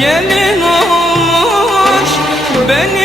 gelin olmuş beni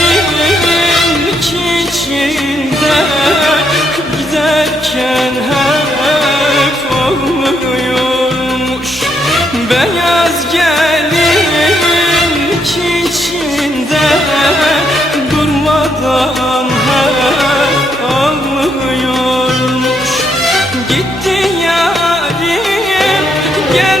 again.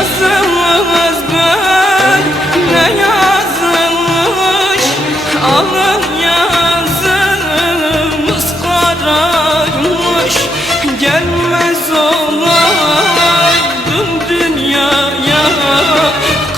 yazılmaz ben. Ne yazılmış? Alın yazılmış kararmış. Gelmez olaydım dünyaya.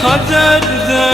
Kaderde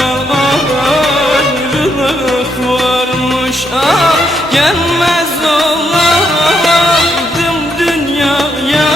ayrılık varmış. Ah gelmez olaydım dünyaya.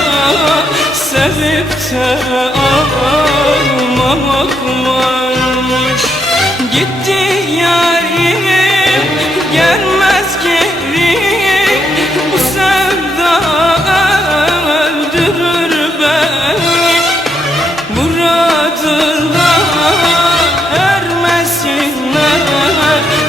Sevip de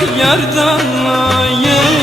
Yerden ayırdılar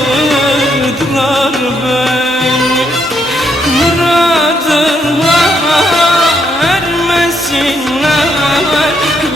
beni. Muradıma ermesinler.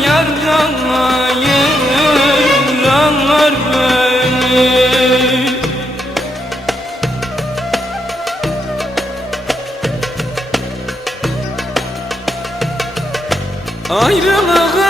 Yerden ayıranlar beni. Ayrılığı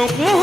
স্বপ্ন